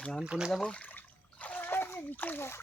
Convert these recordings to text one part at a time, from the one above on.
এখন কোনে যাব?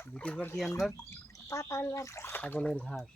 ব্রিটিশ বার কি আনবার? পাতা আনবার ছাগলের ঘাস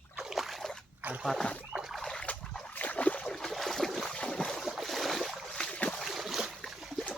আর পাতা।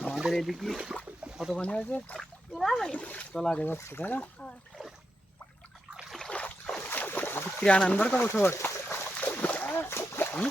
আমাদের এদিকে কতখানি আছে চল আগে যাচ্ছে তাই না? এদিক আনবার কব সবার? হুম?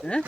হ্যাঁ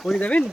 আমি যাবেন?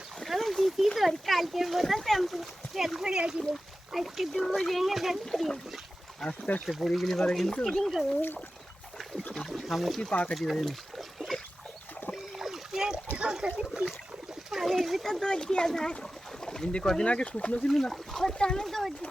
তোর কালকের মতো শ্যাম্পু আসিল আজকে দুপুর রেঙে দেন আস্তে আস্তে পড়ে গেলে পারে কিন্তু স্কেটিং করব শামুকি পা কাটি দেবেন। পানির ভিতর দৌড় দিয়া যায় কিন্তু কদিন আগে শুকনো ছিল না? ওটা আমি দৌড় দিই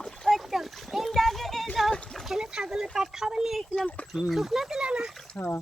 ছাগলের পাট খাবার নিয়ে গেছিলাম শুকনো ছিল না। হ্যাঁ।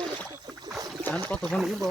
দিচ্ছি। এখন কতক্ষণ দিব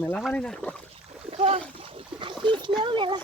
মেলা পানি না? কৃষ্ণও মেলা?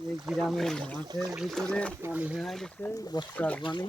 এই গ্রামের মাঠের ভিতরে পানি হয়ে গেছে বর্ষার পানি।